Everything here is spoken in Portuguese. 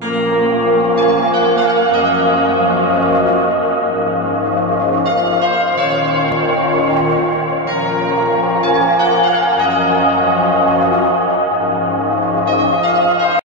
Música